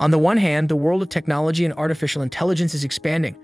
On the one hand, the world of technology and artificial intelligence is expanding,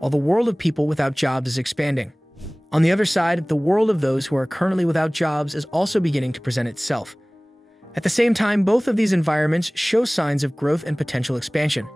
while the world of people without jobs is expanding. On the other side, the world of those who are currently without jobs is also beginning to present itself. At the same time, both of these environments show signs of growth and potential expansion.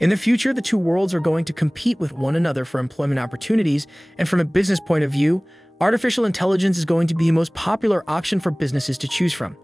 In the future, the two worlds are going to compete with one another for employment opportunities, and from a business point of view, artificial intelligence is going to be the most popular option for businesses to choose from.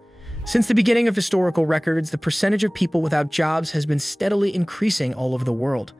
Since the beginning of historical records, the percentage of people without jobs has been steadily increasing all over the world.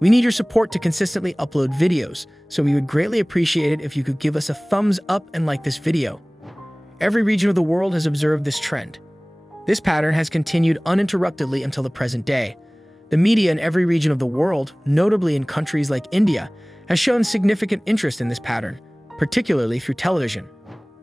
We need your support to consistently upload videos, so we would greatly appreciate it if you could give us a thumbs up and like this video. Every region of the world has observed this trend. This pattern has continued uninterruptedly until the present day. The media in every region of the world, notably in countries like India, has shown significant interest in this pattern, particularly through television.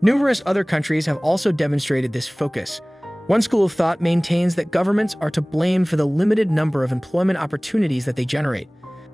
Numerous other countries have also demonstrated this focus. One school of thought maintains that governments are to blame for the limited number of employment opportunities that they generate.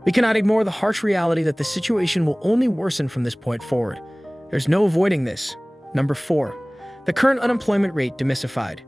We cannot ignore the harsh reality that the situation will only worsen from this point forward. There's no avoiding this. Number 4. The current unemployment rate demystified.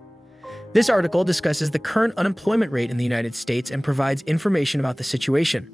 This article discusses the current unemployment rate in the United States and provides information about the situation.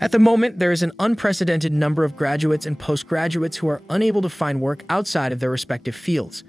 At the moment, there is an unprecedented number of graduates and postgraduates who are unable to find work outside of their respective fields.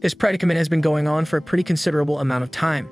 This predicament has been going on for a pretty considerable amount of time.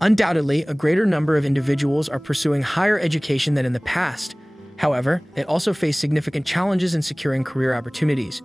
Undoubtedly, a greater number of individuals are pursuing higher education than in the past. However, they also face significant challenges in securing career opportunities.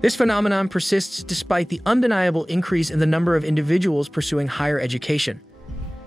This phenomenon persists despite the undeniable increase in the number of individuals pursuing higher education.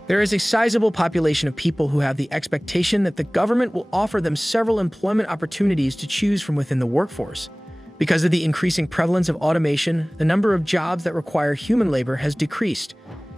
There is a sizable population of people who have the expectation that the government will offer them several employment opportunities to choose from within the workforce. Because of the increasing prevalence of automation, the number of jobs that require human labor has decreased,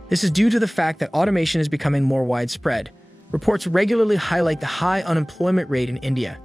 this is due to the fact that automation is becoming more widespread. Reports regularly highlight the high unemployment rate in India.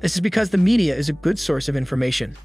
This is because the media is a good source of information.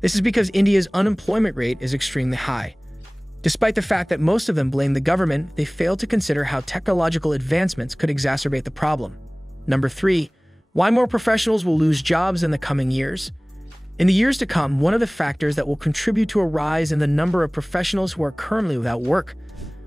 This is because India's unemployment rate is extremely high. Despite the fact that most of them blame the government, they fail to consider how technological advancements could exacerbate the problem. Number 3. Why more professionals will lose jobs in the coming years? In the years to come, one of the factors that will contribute to a rise in the number of professionals who are currently without work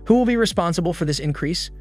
who will be responsible for this increase?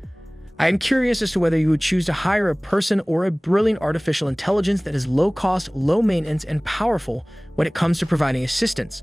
I am curious as to whether you would choose to hire a person or a brilliant artificial intelligence that is low cost, low maintenance, and powerful when it comes to providing assistance.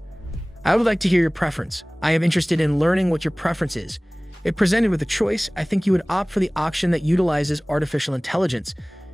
I would like to hear your preference. I am interested in learning what your preference is. If presented with a choice, I think you would opt for the option that utilizes artificial intelligence.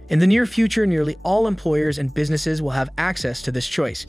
In the near future, nearly all employers and businesses will have access to this choice.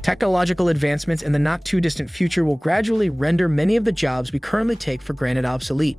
Technological advancements in the not-too-distant future will gradually render many of the jobs we currently take for granted obsolete.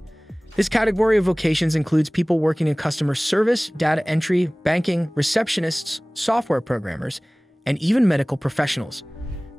This category of vocations includes people working in customer service, data entry, banking, receptionists, software programmers, and even medical professionals.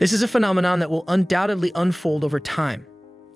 This is a phenomenon that will undoubtedly unfold over time.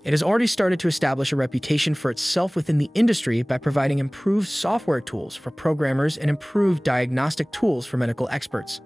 It has already started to establish a reputation for itself within the industry by providing improved software tools for programmers and improved diagnostic tools for medical experts.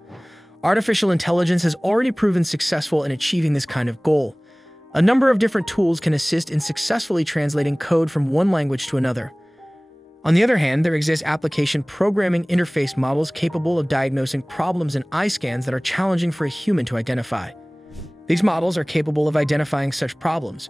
Artificial intelligence has already proven successful in achieving this kind of goal. A number of different tools can assist in successfully translating code from one language to another. On the other hand, there exist application programming interface models capable of diagnosing problems in eye scans that are challenging for a human to identify. These models are capable of identifying such problems.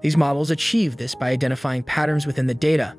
These models achieve this by identifying patterns within the data.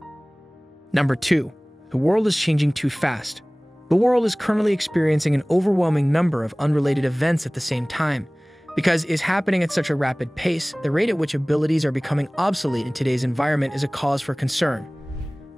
Number 2. The world is changing too fast. The world is currently experiencing an overwhelming number of unrelated events at the same time. Because it's happening at such a rapid pace, the rate at which abilities are becoming obsolete in today's environment is a cause for concern.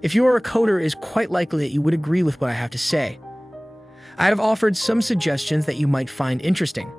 If you are a coder, it is quite likely that you would agree with what I have to say. I have offered some suggestions that you might find interesting.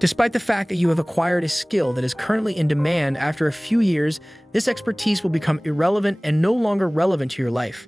Despite the fact that you have acquired a skill that is currently in demand after a few years, this expertise will become irrelevant and no longer relevant to your life.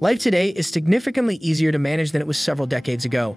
Life today is significantly easier to manage than it was several decades ago.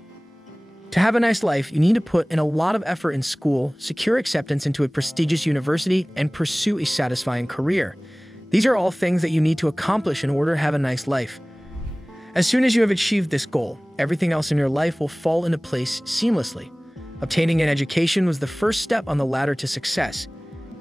To have a nice life, you need to put in a lot of effort in school, secure acceptance into a prestigious university, and pursue a satisfying career. These are all things that you need to accomplish in order to have a nice life. As soon as you have achieved this goal, everything else in your life will fall into place seamlessly. Obtaining an education was the first step on the ladder to success.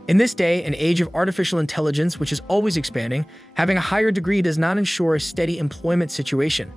In this day, an age of artificial intelligence which is always expanding, having a higher degree does not ensure a steady employment situation.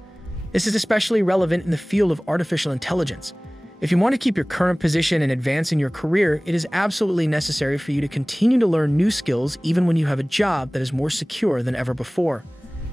This is especially relevant in the field of artificial intelligence. If you want to keep your current position and advance in your career, it is absolutely necessary for you to continue to learn new skills even when you have a job that is more secure than ever before.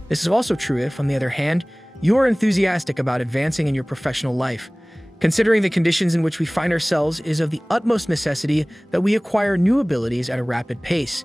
This is also true if, on the other hand, you are enthusiastic about advancing in your professional life. Considering the conditions in which we find ourselves, is of the utmost necessity that we acquire new abilities at a rapid pace.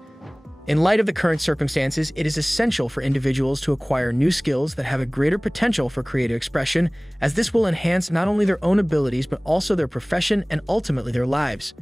In light of the current circumstances, it is essential for individuals to acquire new skills that have a greater potential for creative expression, as this will enhance not only their own abilities but also their profession and ultimately their lives.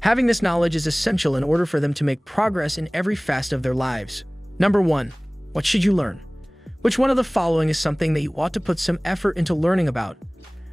Having this knowledge is essential in order for them to make progress in every facet of their lives. Number 1. What should you learn? Which one of the following is something that you ought to put some effort into learning about?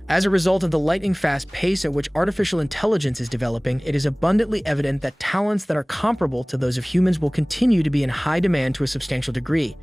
As a result of the lightning fast pace at which artificial intelligence is developing, it is abundantly evident that talents that are comparable to those of humans will continue to be in high demand to a substantial degree.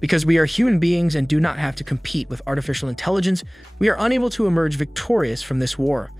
Because we are human beings and do not have to compete with artificial intelligence, we are unable to emerge victorious from this war.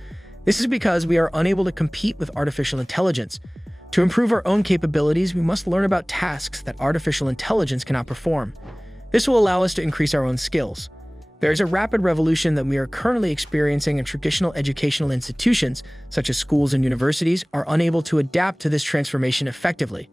This is because we are unable to compete with artificial intelligence. To improve our own capabilities, we must learn about tasks that artificial intelligence cannot perform. This will allow us to increase our own skills. There is a rapid revolution that we are currently experiencing and traditional educational institutions, such as schools and universities, are unable to adapt to this transformation effectively.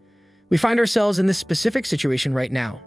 We find ourselves in this specific situation right now.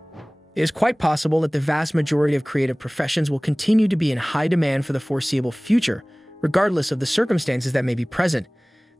It is quite possible that the vast majority of creative professions will continue to be in high demand for the foreseeable future, regardless of the circumstances that may be present.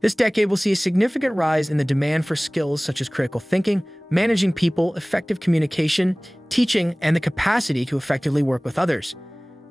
This decade will see a significant rise in the demand for skills such as critical thinking, managing people, effective communication, teaching, and the capacity to effectively work with others.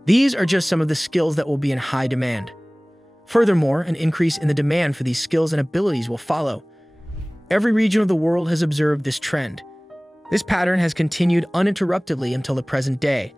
These are just some of the skills that will be in high demand. Furthermore, an increase in the demand for these skills and abilities will follow. Every region of the world has observed this trend. This pattern has continued uninterruptedly until the present day.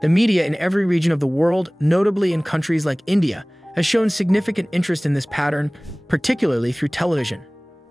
The media in every region of the world, notably in countries like India, has shown significant interest in this pattern, particularly through television.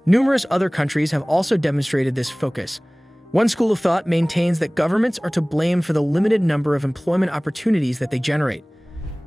Numerous other countries have also demonstrated this focus, one school of thought maintains that governments are to blame for the limited number of employment opportunities that they generate.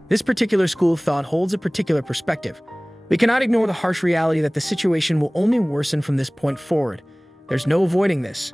This particular school of thought holds a particular perspective. We cannot ignore the harsh reality that the situation will only worsen from this point forward. There's no avoiding this.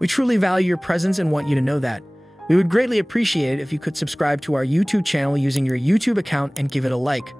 We truly value your presence and want you to know that. We would greatly appreciate it if you could subscribe to our YouTube channel using your YouTube account and give it a like.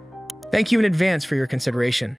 Thank you in advance for your consideration.